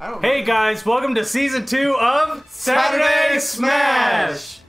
I don't. Hey guys, welcome to season two of Saturday, Saturday Smash. Smash.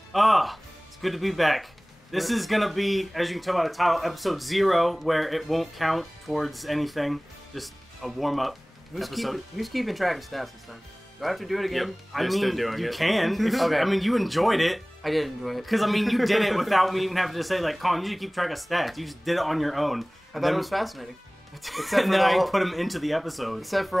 Ah, it's good to be back. This is gonna be, as you can tell by the title, episode zero, where it won't count towards anything. Just a warm up Who's episode. keeping, who's keeping track of stats this time? Do I have to do it again? Yep. I You're still mean, doing you it. can. If, Okay. I mean, you enjoyed it I did enjoy it. because I mean, you did it without me even having to say like, "Colin, you should keep track of stats." You just did it on your own. I thought then- it was fascinating. Except and for then the I whole- put them into the episodes. Except for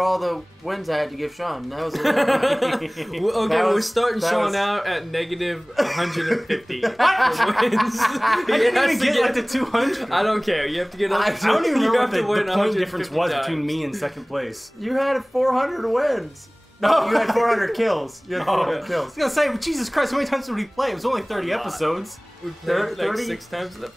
all the wins I had to give Sean. That was. Well, okay, That we're was- starting that Sean was- out at negative 150 wins. I didn't even get like the 200. I don't care. You have to get up. I I don't even you remember what the, to win the point difference was times. between me and second place. you had 400 wins. No, you had 400 kills. You had Oh. 400 I was gonna say, Jesus Christ, how many times did we play? It was only 30 episodes. We Thir- played like 30? six times. left.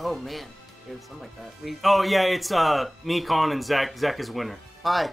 Oh man, it something like that. We. Oh yeah, it's uh me, Con, and Zack. Zack is winner. Hi,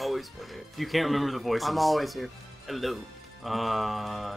Always winning. You can't remember the voices. I'm always here. Hello. uh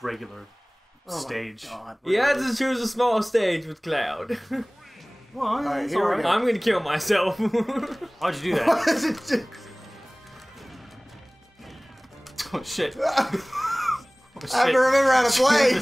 regular Oh my stage. God, You had to choose a small stage with Cloud. Well, right, it's here we go. I'm gonna kill myself. How'd you do that? oh shit. I have to remember how to play.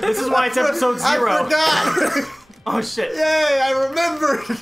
this is why it's episode zero. I forgot. Oh shit. Yay! I remembered.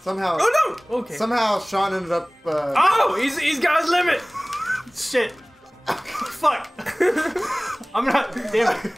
Somehow, oh no! Okay. somehow Sean ended up. Uh, Oh, he's, he's got his limit. Shit. Fuck. I'm not. Damn it.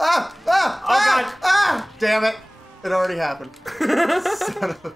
ah, ah, Oh, ah, God. ah! Damn it! It already happened. Son of a-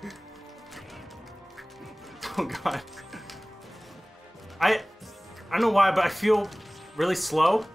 Oh god. I I don't know why, but I feel really slow.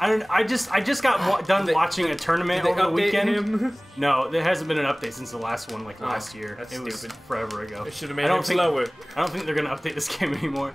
I don't. I just I just got wa- done They- watching a tournament over the weekend. him. No, there hasn't been an update since the last one, like Oh, last year. that's it was stupid. forever ago. It should have I made don't him think, slower. I don't think they're gonna update this game anymore.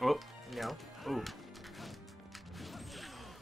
Oh, No. ooh.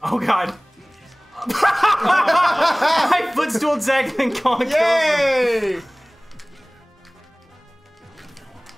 Oh god. I footstooled Zack and Colin kills him. Yay!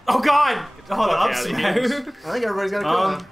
Oh god! Oh, the Fuck up smash. I think everybody's got a kill Um, now.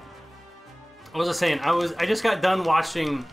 I was just saying, I was I just got done watching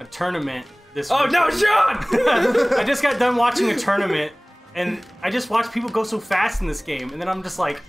a tournament this Oh week. no, Sean! I just got done watching a tournament and I just watched people go so fast in this game and then I'm just like,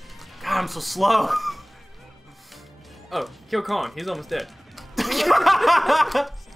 God, I'm so slow. oh, kill Kong. He's almost dead.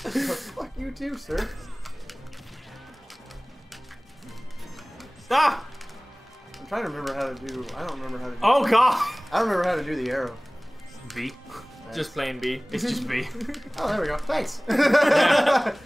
Fuck you too, sir. ah! I'm trying to remember how to do. I don't remember how to do. Oh god! I don't remember how to do the arrow. B. Just plain B. It's just B. Oh, there we go. Thanks.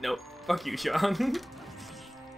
Nope. Fuck you, Sean.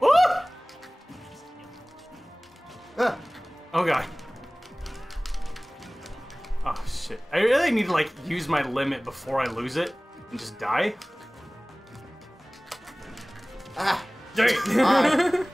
Woo! Ah, Oh god. Oh shit. I really need to like use my limit before I lose it and just die. ah, Dang.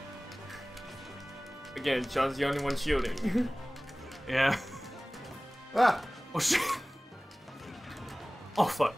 Again, Sean's the only one shielding. yeah. ah. Oh shit. Oh fuck.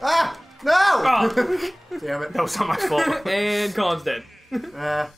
Ah! No! Oh, Damn it. that was not my fault. and Kong's dead. Ah.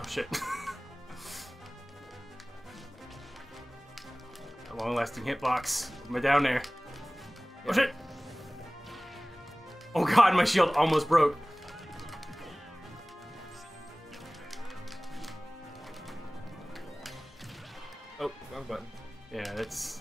Oh shit. A long lasting hitbox. Am I down there? Oh shit! Oh god, my shield almost broke. Oh, wrong button. Yeah, that's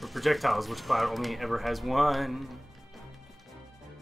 for projectiles, which Cloud only ever has one.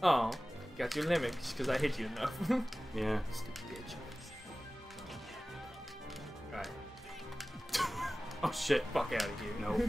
Oh, got your limit because I hit you enough. Yeah. Stupid bitch. Alright, Oh shit. fuck out of here. No.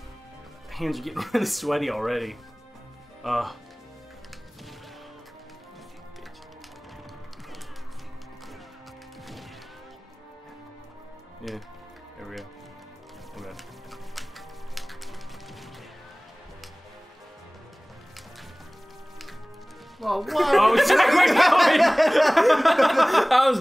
Hands are getting really sweaty already. Uh.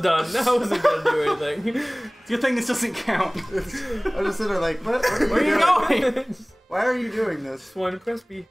Was done. I wasn't gonna do anything. Good thing this doesn't count. I just sit there like, what? what are you Where are you doing? going? Why are you doing this? One crispy. press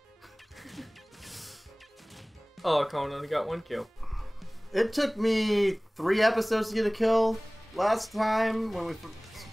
B. Oh, Colin only got one kill. It took me three episodes to get a kill last time when we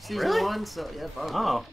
season Really? one. So yeah, probably. Oh,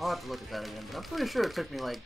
I'll have to look at that again, but I'm pretty sure it took me like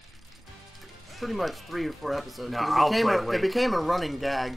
pretty much three or four episodes. No, 'cause it I'll became play a, it became a running gag.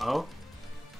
oh.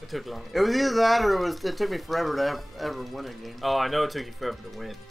It took long. It was either that or it was it took me forever to ever, ever win a game. Oh, I know it took you forever to win.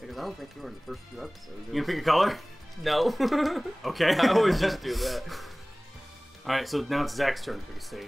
Because I don't think you were in the first few episodes. You gonna pick a color? No. Okay. I always just do that. All right, so now it's Zack's turn to pick a stage.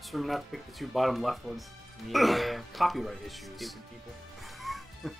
Just remember not to pick the two bottom left ones. Yeah. Copyright issues. Stupid people.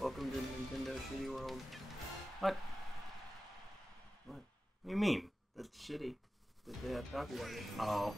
Welcome to Nintendo Shitty World. What? What? What do you mean? That's shitty. That they have copyright. Oh.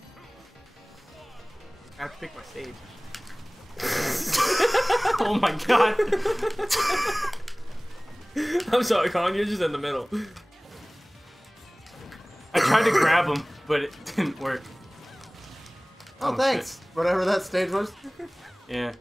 I have to pick my stage. oh my god. I'm sorry, Colin. You're just in the middle. I tried to grab him, but it didn't work. Oh, Oh, thanks. Whatever that stage was. Yeah.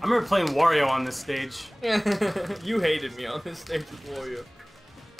I remember playing Wario on this stage. you hated me on this stage with Wario.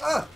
Ah!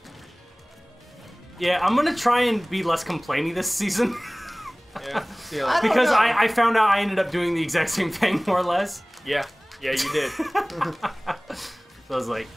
Yeah, I'm gonna try and be less complainy this season. Yeah. See, I because know. I, I found out I ended up doing the exact same thing, more or less. yeah. Yeah, you did. So I was like,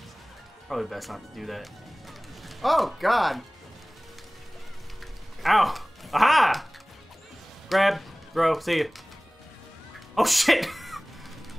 probably best not to do that. Oh God. Ow! Aha! Grab, throw, see ya. Oh shit!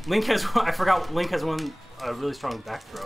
Link has I forgot Link has one a really strong back throw.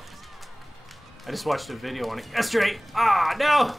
I just watched a video on it yesterday. Ah no!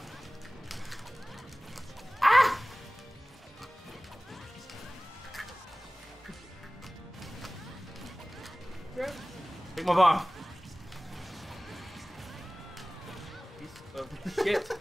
Take my bomb. Piece of shit.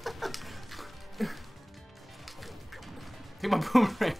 Take my boomerang.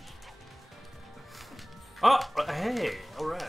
Oh, hey, all right.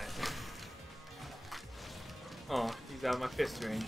Oh, he's out of my fist range.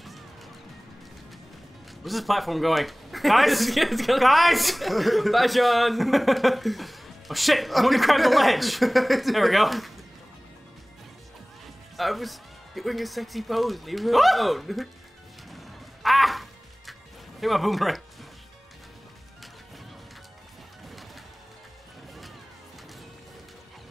Where's this platform going, guys? Guys! Bye, Sean. oh shit! I'm gonna grab the ledge. There we go. I was doing a sexy pose. Leave me Ah! alone. Ah! Take my boomerang.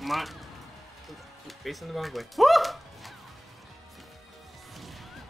Come on. Facing the wrong way. Woo!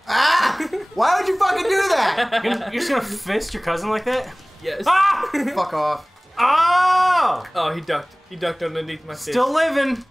Ah! Why would you fucking do that? You're, gonna- you're just gonna fist your cousin like that? Yes. Ah! Fuck off. Oh! Oh, he ducked. He ducked underneath my fist. Still living.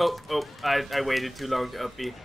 Oh, oh, I, I waited too long to up B.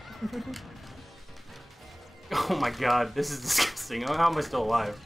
Oh my god, this is disgusting. Oh, how am I still alive?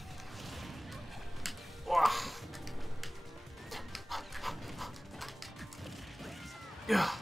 Yeah.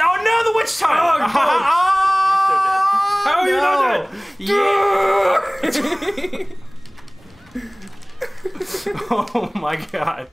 Oh no, the witch time! Oh, oh, How are you no. Yeah. oh my god.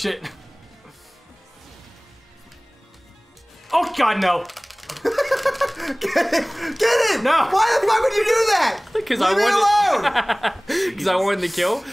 Oh shit. Oh god, no. Get it! Get it! No. Why the fuck would you do that? Because Leave I me wanted. alone! Because I wanted to kill.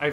I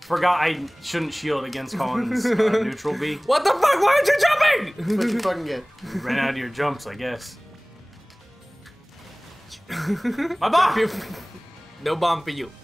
forgot I shouldn't shield against Colin's uh, neutral B. What the fuck? Why aren't you jumping? That's what you fucking get. Ran out of your jumps, I guess. My bomb! no bomb for you.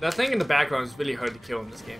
That thing in the background is really hard to kill in this game.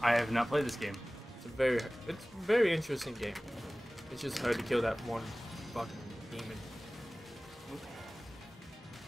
I have not played this game. It's a very, it's a very interesting game. It's just hard to kill that one fucking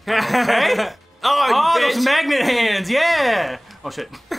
Okay. oh, Oh, those magnet hands, yeah! Oh shit.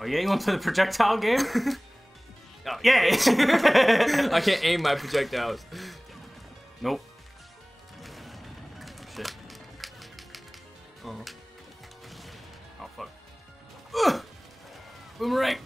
oh yeah, you want to play the projectile game? Oh, Yeah! I can't aim my projectiles. nope. Shit. Oh. Oh fuck. Ugh. Boomerang!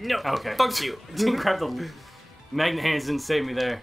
No. Okay. Fuck you. Didn't grab the magnet hands, didn't save me there.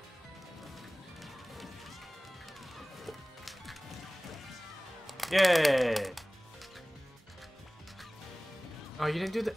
Yay! Oh, you didn't do that.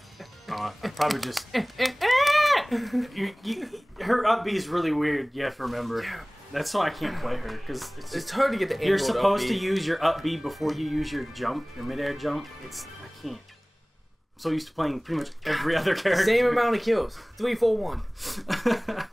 Oh, I probably just you, you, her up B is really weird. You have to remember. That's why I can't play her because it's It's hard to get the you're angled supposed to use your up B before you use your jump, your midair jump. It's I can't. I'm so used to playing pretty much every other character. Same amount of kills. Three, four, one.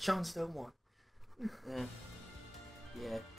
Sean still won. Eh. Yeah. Yeah, yeah. I'd have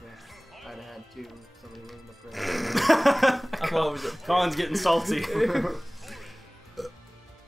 had two. Somebody wasn't afraid. I thought it was a Colin's getting salty.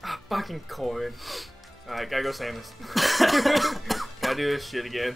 ah, fucking Corin. Alright, gotta go Samus. gotta do this shit again.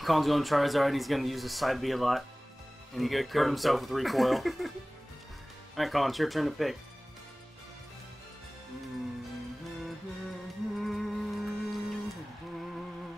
Colin's going Charizard and he's going to use his side B a lot. And He he gonna hurt kill himself with recoil. Alright, Colin, it's your turn to pick.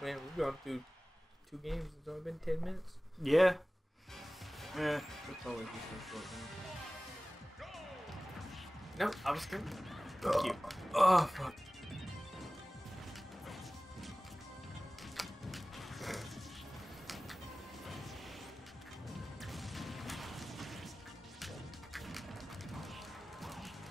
Man, we've gone through two games. It's only been ten minutes. Yeah. Yeah, that's always just a short one. No, I was good. Fuck you. Oh, fuck.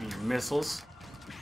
Your missiles.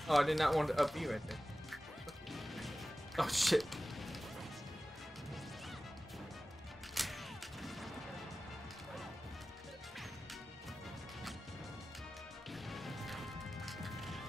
Oh, I did not want to up you right there. Oh shit.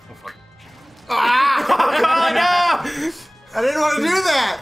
Oh fuck. Ah! I didn't want to do that!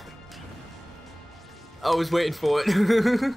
I was waiting for it.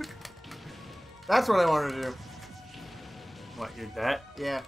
That's what I wanted to do. What, you're that? Yeah.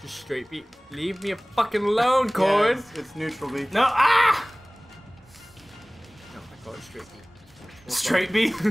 Just straight beat. Leave me a fucking alone, Yeah, it's, it's neutral B. No, ah! No, I call it straight beat. B.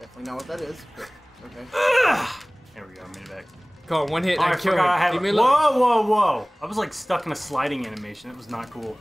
Definitely not what that is. But okay. there we go, I made it back. Corin, one hit Oh, and I I kill forgot I him. have Leave me it. alone. Whoa, whoa, whoa. I was like stuck in a sliding animation. It was not cool.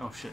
Oh shit.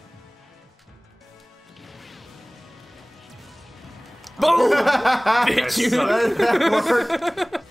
Boom! Bitch, you- sucked. that worked.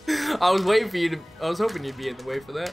I was waiting for you to. I was hoping you'd be in the way for that.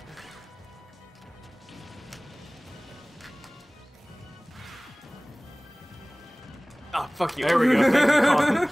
Oh, fuck you. There we go. Thank you, Colin.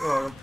Oh,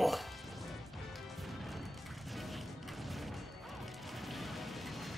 Oh.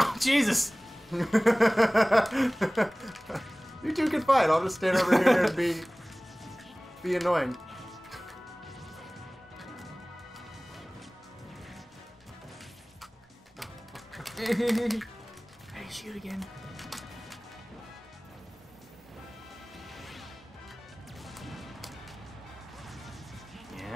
Oh, Jesus. you two can fight. I'll just stand over here and be be annoying. hey, shoot again.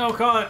No, Colin.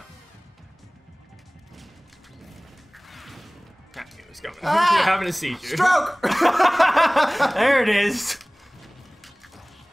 I knew it was coming. Ah! You're having a seizure. Stroke! There it is.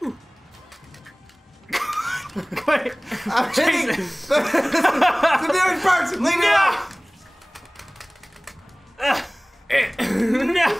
Wait. I'm hitting Jesus. the, the nearest person. Leave me alone. No.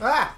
No. Ah!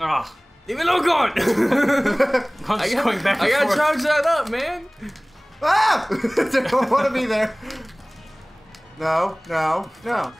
Oh, Leave me alone, Corin! I'm I just got, going back I gotta forth. charge that up, man. Ah! Don't want to be there. No, no, no.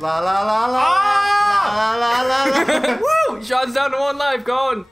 La la la la. Ah! La la la la. Woo! Sean's down to one life, gone.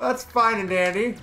That's fine and dandy.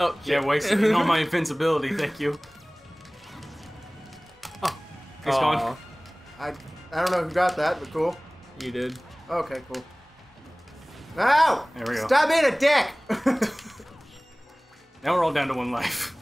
Oh, shit. Yeah, wasting all my invincibility. Thank you. Oh, he's Aw, gone. I I don't know who got that, but cool. You did. Okay, cool. No! There we go. Stop being a dick! Now we're all down to one life.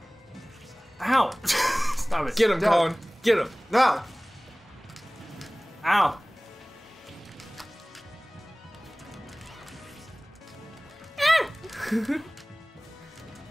Ow! Stop it. Get him, Down. Colin. Get him. no! Ow!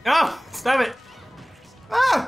oh! Stop it! Ah! Ah!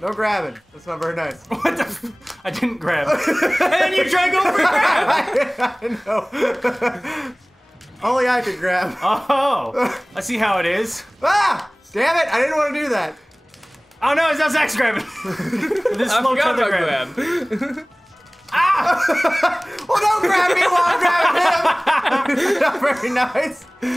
No grabbing. That's not very nice. What the? F I didn't grab. and then you try to go for grab. I know. Only I could grab. Oh, I see how it is. Ah! Damn it! I didn't want to do that. Oh no! It's not Zack's grabbing. this is slow forgot grab. grab. ah! well, don't grab me while I'm grabbing him. not very nice.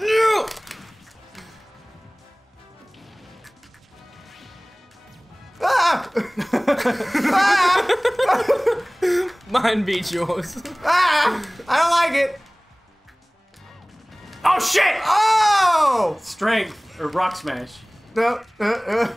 No. Ah! Mine beats yours. Ah! I don't like it. Oh shit! Oh! Strength or rock smash. No. Uh, uh.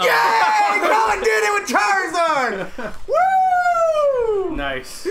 Yay! Colin did it with Charizard! Woo! Nice.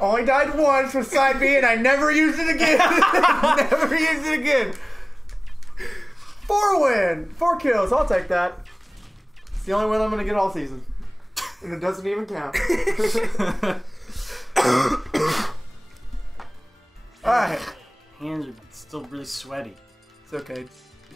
Only died once with side B, and I never used it again. never used it again. Four win, four kills. I'll take that. It's the only win I'm gonna get all season, and it doesn't even count. all right, Hands are still really sweaty. it's okay.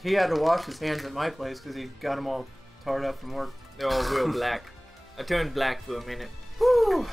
He had to wash his hands at my place because he got them all tarred up from work. They're all real black. I turned black for a minute. Woo!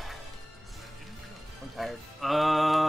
I'm tired. Uh.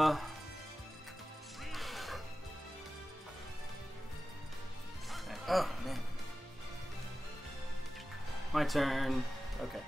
My turn. Okay.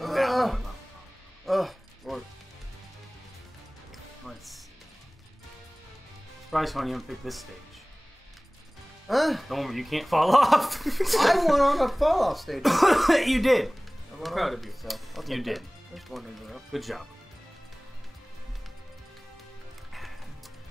That Uh, one. oh, Lord. Let's. Surprise, honey, I'm pick this stage. Huh? Don't worry, you can't fall off. I won on a fall off stage. you did. I won Proud of yourself. I'll You did. There's one in a row. Good job.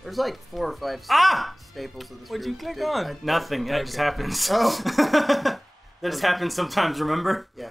There's like four or five sta- Ah! staples of this. What'd you click Did- on? I- Nothing. That just Okay. happens. Oh. that just happens sometimes. Remember? Yeah.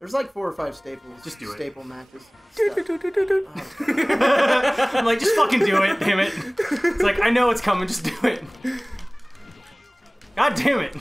There's like four or five staples. Just do it. Staple matches. I'm like, just fucking do it, damn it. It's like I know it's coming, just do it. God damn it.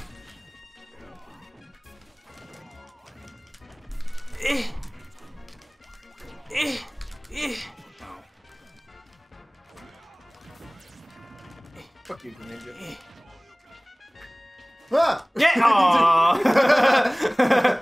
Eh. Eh. Eh. Fuck you, Ninja. Ah! Yeah. Aww.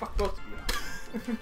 Fuck both of you.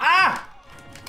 ah!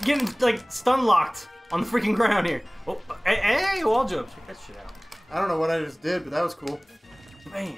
Getting like stun locked on the freaking ground here. Oh, hey, hey, wall jump. Check that shit out. I don't know what I just did, but that was cool. Man.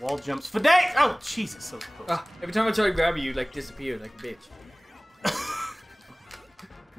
Wall jumps for days. Oh, Jesus, so close. Ah, every time I try to grab you, you like disappear like a bitch.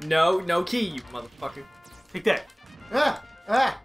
No, no key, you motherfucker. Take that. Ah! Ah!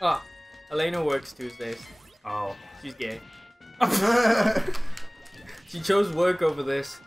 Ah, Elena works Tuesdays. Oh. She's gay. She chose work over this.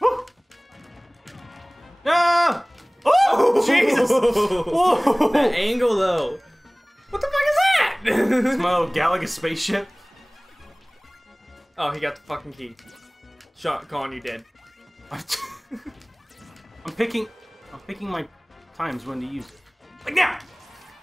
Woo! No! Oh, Jesus! Whoa! That angle though. What the fuck is that? It's my little Galaga spaceship. oh, he got the fucking key. Shot, Colin, you dead. I'm picking. I'm picking my times when to use it. Like now.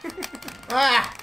ah!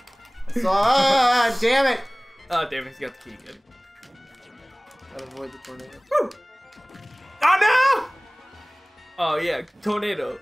I saw. Ah! Damn it! Oh, damn, it, he's got the key. Good. Gotta avoid the tornado. Woo! Oh Oh yeah, tornado.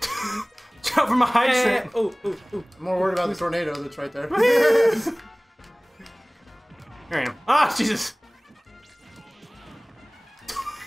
Jump from a Eh, hydrant. oh, oh, oh. I'm more worried about the tornado that's right there. Here I am. Ah, Jesus!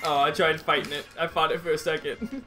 Oh, I tried fighting it. I fought it for a second.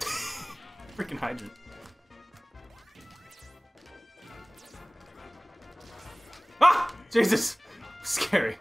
Freaking hydrant. Ah! Jesus! Scary.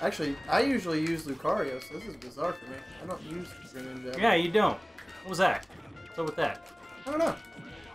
Actually, I usually use Lucario, so this is bizarre for me. I don't use Greninja. Yeah, you don't. What was that? What's up with that? I don't know.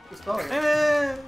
Just thought of it.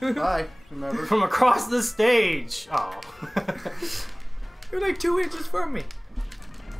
Hiya! Bye, whomever. From across the stage. Oh. You're like two inches from me.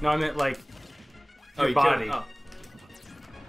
no, I meant like. Oh, Your you body. Oh.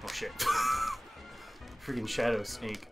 Oh shit. Freaking shadow snake.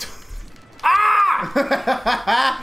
ah!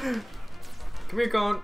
Come here, Colin.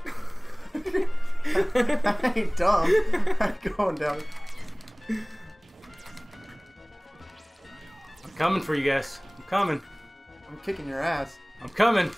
I ain't dumb. I'm going down. I'm coming for you guys. I'm coming. I'm kicking your ass. I'm coming.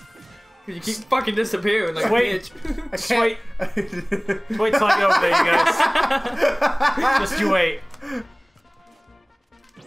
You keep fucking disappearing like Wait. bitch. Just wait. Just wait till I get over there, you guys. Just you wait.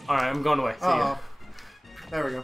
Alright, I'm going away. See uh -oh. ya. There we go.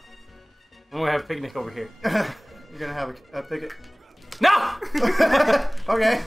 I'm gonna have a picnic over here. You're gonna have a, a picnic? No! okay.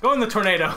Go in the tornado.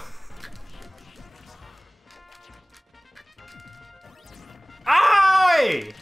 Ow!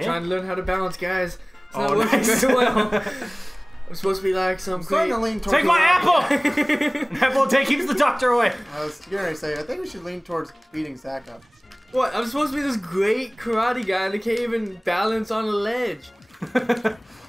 Yeah. Trying to learn how to balance, guys. It's Oh, not working nice. very well. I'm supposed to be like some I'm starting to lean towards Take my apple! apple take keeps the doctor away. I was gonna say, I think we should lean towards beating Zack up. What? I'm supposed to be this great karate guy and I can't even balance on a ledge.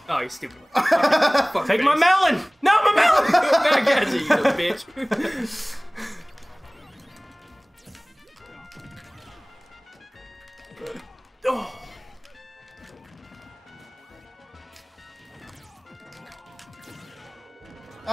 Oh, you stupid. Fuck Take my melon! No, my melon! Back at you, you little bitch.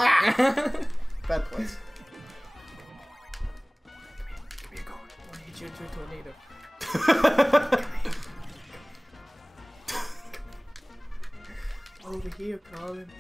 Ah! Bad place. Come here, Colin. I want to hit you into a tornado. Over here, Colin.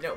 No.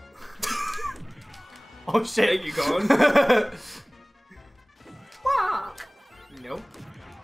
oh shit. you Colin. no.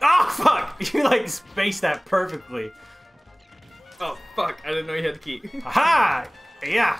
Oh fuck! You like spaced that perfectly. Oh, fuck. I didn't know you had the key. Aha! Yeah.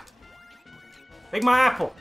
Take my apple.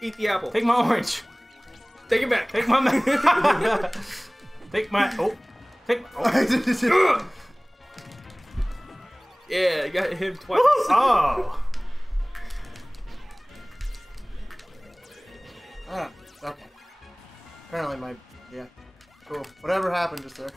Eat the apple. Take my orange. Take it back. Take my. Take my oh. Take my oh. yeah, I got him twice. oh. ah, okay. Apparently my, yeah. Cool. Whatever happened just there.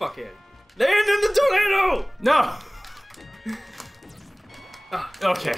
Fuck it. Land in the tornado! No. Ah. Okay.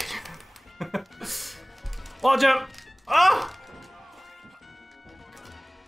Wall jump. Oh!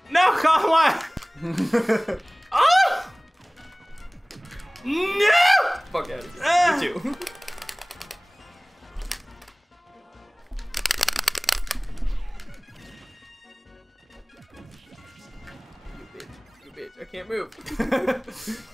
No, Colin, why? Oh! No! Fuck out of here. Ah. You too. can't move.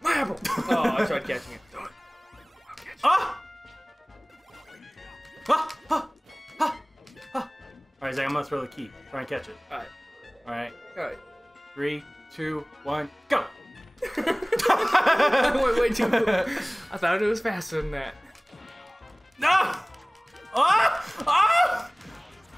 My apple! Oh, I tried catching it. I'll catch it. Ah! Ah! Ah! Ah! Ah! Alright, Zack, I'm gonna throw the key. Try and catch it. Alright. Alright. Alright. Three, two, one, go! I went way too I thought it was faster than that. No! Oh! Oh!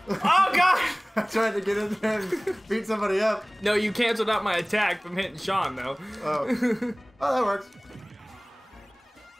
Oh god! I tried to get in there and beat somebody up. No, you canceled out my attack from hitting Sean, though. Oh. Oh, that works.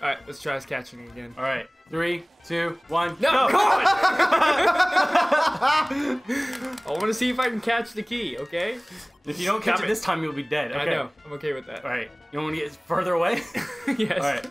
Alright, let's try us catching it again. Alright, three, two, one, No, go! come on! I want to see if I can catch the key, okay? If you don't catch Stop it it. this time, you'll be dead. Okay. I know. I'm okay with that. Alright, you want to get further away? yes. Alright.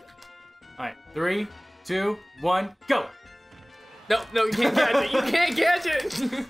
Alright, three, two, one, go! No, no, you can't catch it. You can't catch it.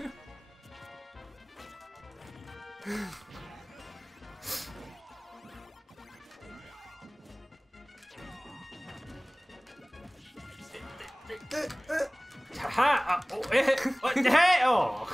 Ha! Uh, oh, eh, what the! Oh!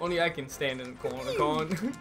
Only I can stand in the corner, Colin.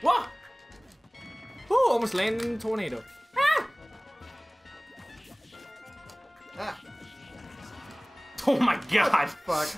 What? Ooh, almost landed in a tornado. Ah, Oh my god! fuck.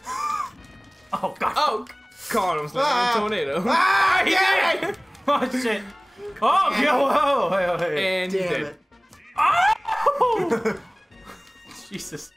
Oh, god. Oh god! Colin almost landed Ah. a tornado. Ah, He damn did it! Oh shit! Oh, go! Whoa, whoa, whoa, And he's Damn dead. it. Oh! Jesus.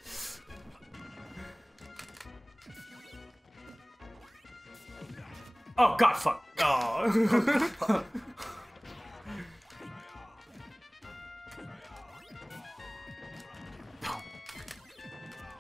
Oh god, fuck. Oh.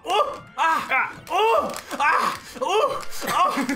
Oh! Ah! Ah! Oh! Ah! Oh! Oh!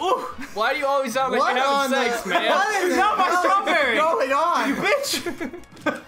Oh! Why do you always sound like What you're on having sex, the, man? What in the Not my hell is strawberry. going on? You bitch!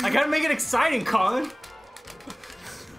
I gotta make it exciting, Colin.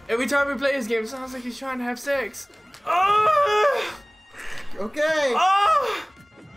Every time we play this game, it sounds like he's trying to have sex. Ah! Okay, Ah!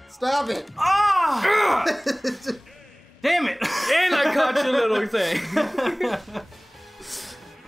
stop it. Ah! Damn it! And I caught your little thing.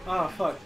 Oh, fuck.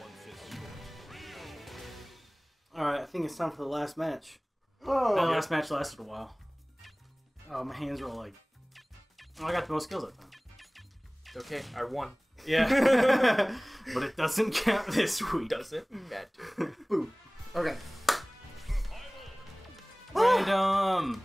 All right, I think it's time for the last match. Oh. That last match lasted a while. Oh, my hands were like. Oh, I got the most skills that time. Okay, I won. Yeah. but it doesn't count this week. Doesn't matter. Boom. Okay. Random.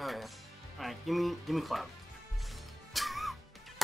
Oh yeah. All right, give me, give me cloud.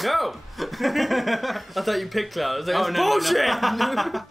No. I thought you picked cloud. I was like, oh, no, bullshit. No, no.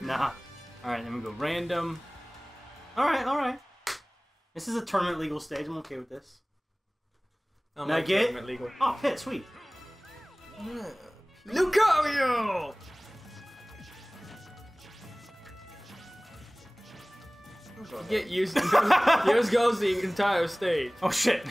nah. All right, then we go random. All right, all right. This is a tournament legal stage. I'm okay with this. I'm Now like, get- tournament legal. Oh, Pit, sweet. Lucario! Get used to Yours goes the entire stage. Oh shit.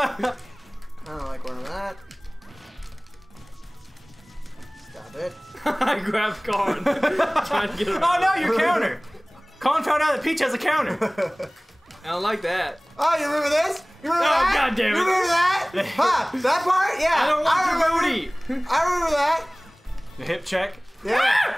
I don't like where I'm at. Stop it. I grabbed Corn. trying to get him. Oh no, your counter. Colin found out that Peach has a counter. I don't like that. Oh, you remember this? You remember Oh, that? God damn it. You remember that? huh? That part? Yeah. I don't want I your remember. booty. I remember that. The hip check. Yeah. Ah!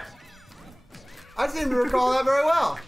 I seem to recall that very well.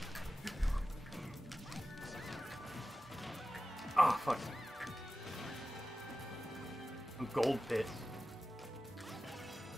Gold Pit.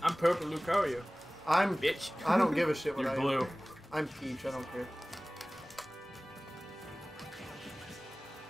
I'm purple Lucario, I'm. bitch. I don't give a shit what You're I blue. am. I'm Peach. I don't care.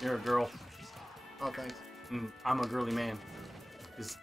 You're a girl. Oh, thanks. Mm, I'm a girly man. 'Cause-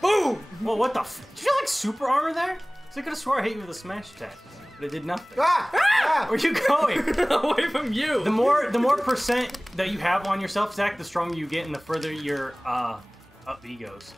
Boom! Well, what the? F- Did you feel like super armor there? So I could have swore I hit you with a smash attack, but it did nothing. Ah! ah! Where you going? Away from you. the more the more percent that you have on yourself, Zack, the stronger you get, and the further your uh up he goes.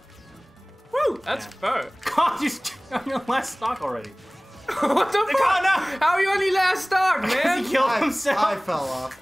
Woo! That's Yeah. fair. God, you st- on your last stock already. what the fuck? God, no! How are you on your last stock, man? he killed I, himself. I fell off.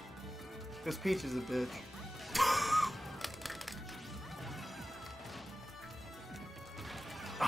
Because Peach is a bitch.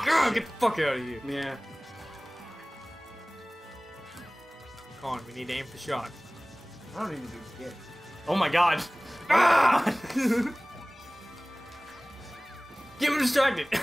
Girl, oh, get the fuck out of here. Yeah. Come on, we need to aim for shot. I don't even do get. Oh my God. Ah! Get him distracted.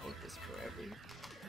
Hold this forever.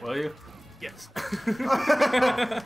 Will you? Yes. I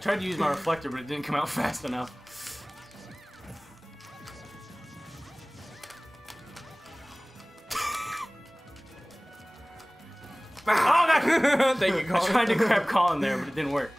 tried to use my reflector, but it didn't come out fast enough. Ah! Oh, God! Thank you, Colin. I tried to grab Colin there, but it didn't work.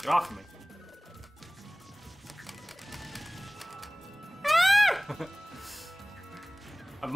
Get off of me.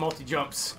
Multi jumps.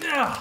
Yeah.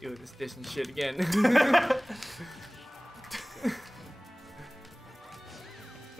Doing this distant shit again.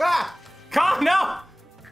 Ah! Colin, no!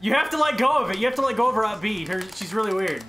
You have to let go of it. You have to let go of her up B. Her, she's really weird.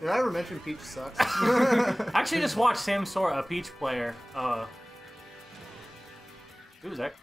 Did I ever mention Peach sucks? I actually just watched Samsora, a Peach player. Uh, who was that?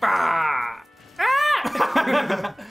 bah! Ah!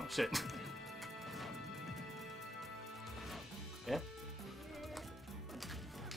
Oh shit. yeah.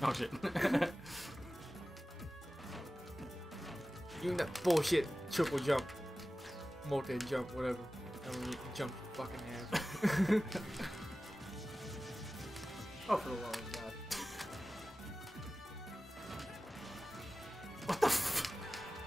Oh shit. You that bullshit triple jump, multi jump, whatever. And when you jump your fucking ass. oh, for the love of God. what the? F-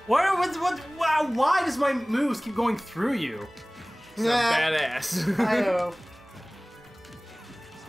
why? What? What? Wow! Why does my moves keep going through you? Some badass. I know.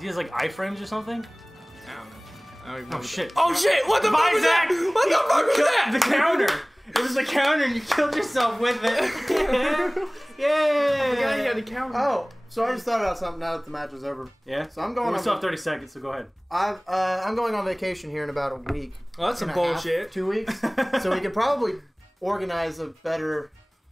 He has like iframes or something. I don't know. I don't even oh, know Oh what shit! the- Oh shit! What the fuck Bye, was Zack. that? What the fuck was that? The counter. It was the counter, and you killed yourself with it. yeah. Yeah, you had a counter. Oh, so I just thought about something now that the match is over. Yeah. So I'm Well, going we on. still have 30 seconds, so go ahead. I've, uh, I'm going on vacation here in about a week. Well, that's some and a half, bullshit. two weeks. so we could probably organize a better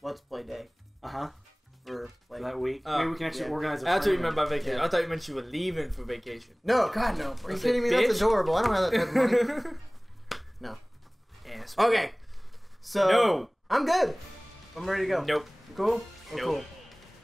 Let's Play day Uh huh. for like. That week. Uh, Maybe we can actually yeah. organize a That's what you meant by vacation. Yeah. I thought you meant you were leaving for vacation. No, God no. Are you kidding it me? That's adorable. I don't have that type of money. No. Ass. Okay. So No. I'm good. I'm ready to go. Nope. You cool? Oh, Nope. cool.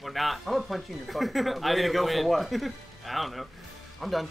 We're not. I'm gonna punch you in your fucking mouth. I'm didn't go win. for what? I don't know. I'm done.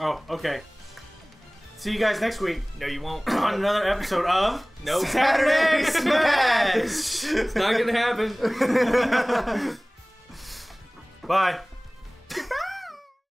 Oh, okay. See you guys next week No, you won't. on another episode of Nope. Saturday Smash. It's not gonna happen. Bye.